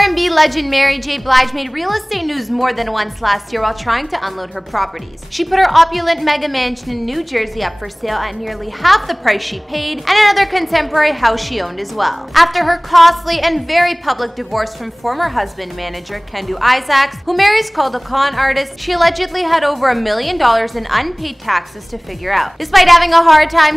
R&B legend Mary J. Blige made real estate news more than once last year while trying to unload her properties. She put her opulent mega mansion in New Jersey up for sale at nearly half the price she paid and another contemporary house she owned as well. After her costly and very public divorce from former husband manager Kendu Isaacs, who Mary's called a con artist, she allegedly had over a million dollars in unpaid taxes to figure out. Despite having a hard time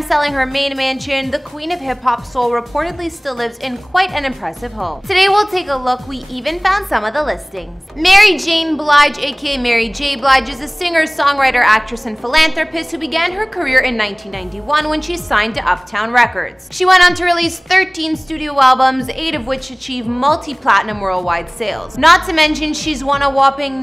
selling her main mansion, the queen of hip-hop soul reportedly still lives in quite an impressive home. Today we'll take a look, we even found some of the listings. Mary Jane Blige, aka Mary J. Blige, is a singer, songwriter, actress, and philanthropist who began her career in 1991 when she signed to Uptown Records. She went on to release 13 studio albums, 8 of which achieved multi-platinum worldwide sales. Not to mention, she's won a whopping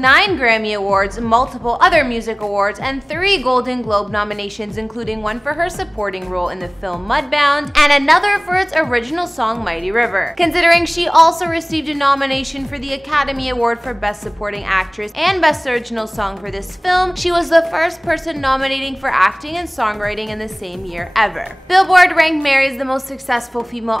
9 Grammy Awards, multiple other music awards, and 3 Golden Globe nominations, including one for her supporting role in the film Mudbound, and another for its original song Mighty River. Considering she also received a nomination for the Academy Award for Best Supporting Actress and Best Original Song for this film, she was the first person nominating for acting and songwriting in the same year ever. Billboard ranked Mary as the most successful female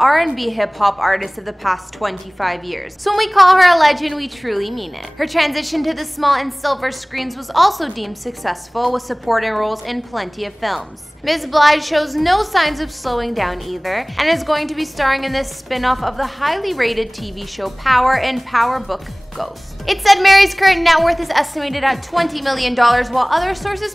R&B hip-hop artist of the past 25 years. So when we call her a legend, we truly mean it. Her transition to the small and silver screens was also deemed successful with supporting roles in plenty of films. Ms. Blige shows no signs of slowing down either, and is going to be starring in this spin-off of the highly rated TV show Power and Power Book Ghost. It said Mary's current net worth is estimated at $20 million, while other sources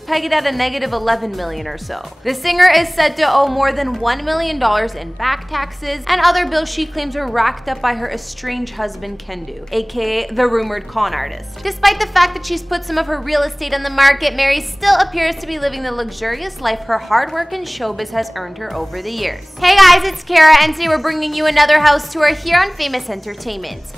peg it at a negative $11 million or so. The singer is said to owe more than $1 million in back taxes, and other bills she claims were racked up by her estranged husband Kendu, aka the rumored con artist. Despite the fact that she's put some of her real estate on the market, Mary still appears to be living the luxurious life her hard work in showbiz has earned her over the years. Hey guys, it's Kara, and today we're bringing you another house tour here on Famous Entertainment.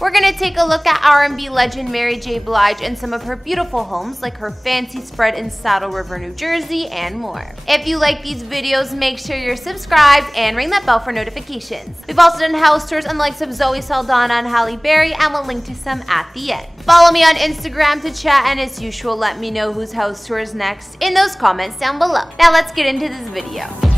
We're gonna take a look at R&B legend Mary J. Blige and some of her beautiful homes like her fancy spread in Saddle River, New Jersey, and more. If you like these videos, make sure you're subscribed and ring that bell for notifications. We've also done house tours on the likes of Zoe Saldana and Halle Berry, and we'll link to some at the end. Follow me on Instagram to chat, and as usual, let me know whose house tour is next in those comments down below. Now let's get into this video.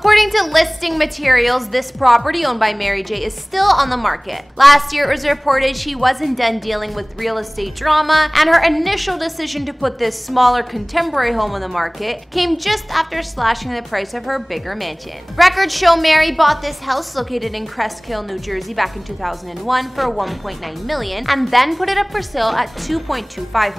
According to listing materials, this property owned by Mary J is still on the market. Last year, it was reported she wasn't done dealing with real estate drama, and her initial decision to put this smaller contemporary home on the market came just after slashing the price of her bigger mansion. Records show Mary bought this house located in Cresskill, New Jersey back in 2001 for 1.9 million, and then put it up for sale at 2.25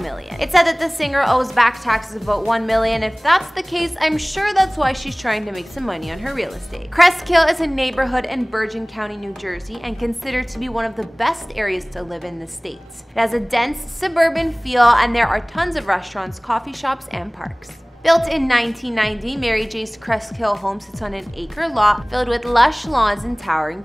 million. It said that the singer owes back taxes of about 1 million. If that's the case, I'm sure that's why she's trying to make some money on her real estate. Cresskill is a neighborhood in Bergen County, New Jersey, and considered to be one of the best areas to live in the states. It has a dense suburban feel, and there are tons of restaurants, coffee shops, and parks. Built in 1990, Mary J's Cresskill home sits on an acre lot filled with lush lawns and towering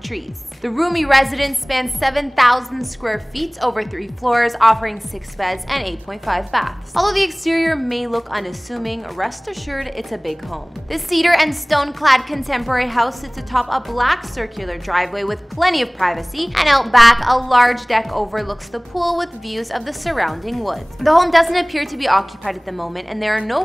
trees. The roomy residence spans 7,000 square feet over three floors, offering six beds and 8.5 baths. Although the exterior may look unassuming, rest assured it's a big home. The cedar and stone-clad contemporary house sits atop a black circular driveway with plenty of privacy, and out back, a large deck overlooks the pool with views of the surrounding woods. The home doesn't appear to be occupied at the moment, and there are no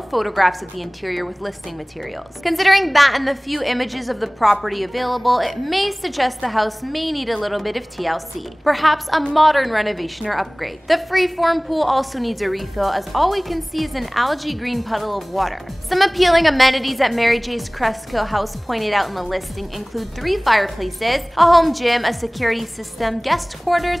photographs of the interior with listing materials. Considering that and the few images of the property available, it may suggest the house may need a little bit of TLC, perhaps a modern renovation or upgrade. The freeform pool also needs a refill as all we can see is an algae green puddle of water. Some appealing amenities at Mary J's Hill house pointed out in the listing include three fireplaces, a home gym, a security system, guest quarters,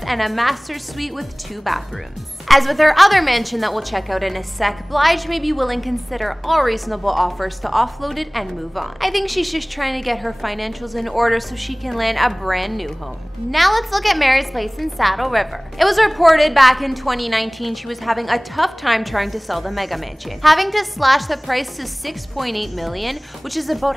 and a master suite with two bathrooms. As with her other mansion that we'll check out in a sec, Blige may be willing to consider all reasonable offers to offload it and move on. I think she's just trying to get her financials in order so she can land a brand new home. Now let's look at Mary's place in Saddle River. It was reported back in 2019 she was having a tough time trying to sell the mega mansion, having to slash the price to 6.8 million, which is about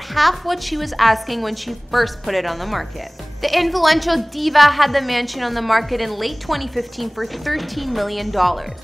half what she was asking when she first put it on the market. The influential diva had the mansion on the market in late 2015 for $13 million.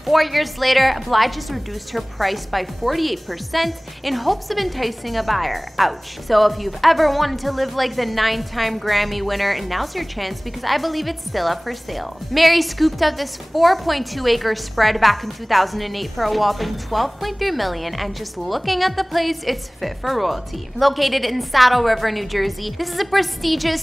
Four years later, Blige has reduced her price by 48% in hopes of enticing a buyer. Ouch. So if you've ever wanted to live like the nine-time Grammy winner, now's your chance because I believe it's still up for sale. Mary scooped out this 4.2 acre spread back in 2008 for a whopping 12.3 million, and just looking at the place, it's fit for royalty. Located in Saddle River, New Jersey, this is a prestigious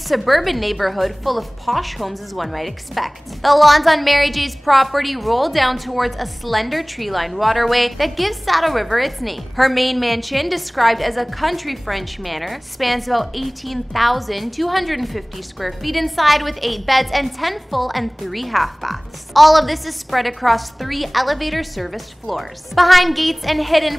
suburban neighborhood full of posh homes as one might expect. The lawns on Mary J's property roll down towards a slender tree-lined waterway that gives Saddle River its name. Her main mansion, described as a country French manor, spans about 18,250 square feet inside with 8 beds and 10 full and 3 half baths. All of this is spread across 3 elevator serviced floors. Behind gates and hidden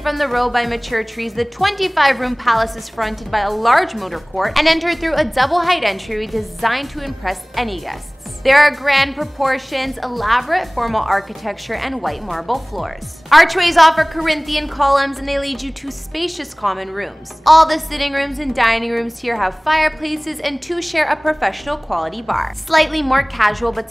from the road by mature trees, the 25 room palace is fronted by a large motor court and entered through a double height entry designed to impress any guest. There are grand proportions, elaborate formal architecture, and white marble floors. Archways offer Corinthian columns and they lead you to spacious common rooms. All the sitting rooms and dining rooms here have fireplaces and two share a professional quality bar. Slightly more casual but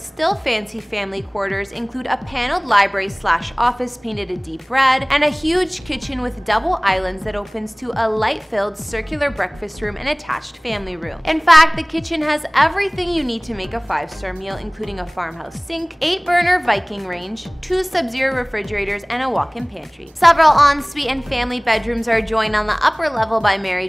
still fancy family quarters include a paneled library slash office painted a deep red and a huge kitchen with double islands that opens to a light-filled circular breakfast room and attached family room. In fact, the kitchen has everything you need to make a five-star meal meal including a farmhouse sink, 8-burner Viking range, two Sub-Zero refrigerators, and a walk-in pantry. Several ensuite and family bedrooms are joined on the upper level by Mary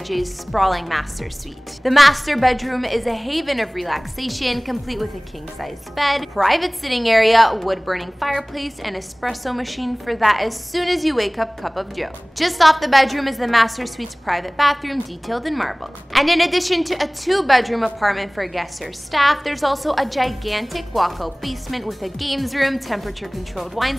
J's sprawling master suite. The master bedroom is a haven of relaxation, complete with a king-sized bed, private sitting area, wood-burning fireplace, and espresso machine for that as soon as you wake up cup of joe. Just off the bedroom is the master suite's private bathroom detailed in marble. And in addition to a two-bedroom apartment for guests or staff, there's also a gigantic gigantic walkout basement with a games room, temperature controlled wine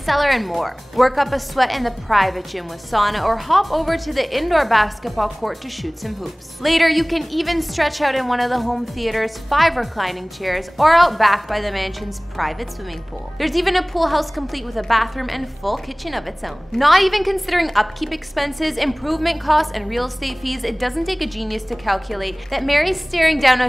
cellar, and more. Work up a sweat in the private gym with sauna or hop over to the indoor basketball court to shoot some hoops. Later, you can even stretch out in one of the home theater's five reclining chairs or out back by the mansion's private swimming pool. There's even a pool house complete with a bathroom and full kitchen of its own. Not even considering upkeep expenses, improvement costs, and real estate fees, it doesn't take a genius to calculate that Mary's staring down a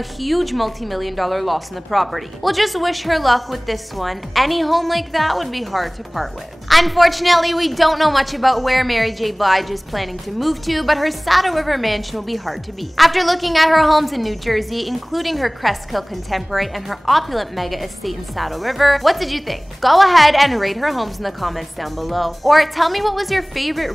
huge multi-million dollar loss on the property. We'll just just wish her luck with this one. Any home like that would be hard to part with. Unfortunately, we don't know much about where Mary J. Blige is planning to move to, but her Saddle River mansion will be hard to beat. After looking at her homes in New Jersey, including her Cresskill contemporary and her opulent mega estate in Saddle River, what did you think? Go ahead and rate her homes in the comments down below. Or tell me what was your favorite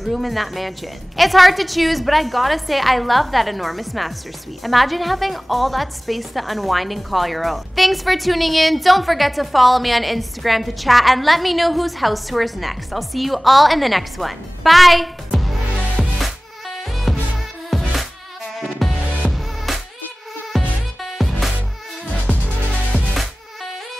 room in that mansion. It's hard to choose, but I gotta say I love that enormous master suite. Imagine having all that space to unwind and call your own. Thanks for tuning in don't forget to follow me on Instagram to chat and let me know whose house tour is next. I'll see you all in the next one. Bye!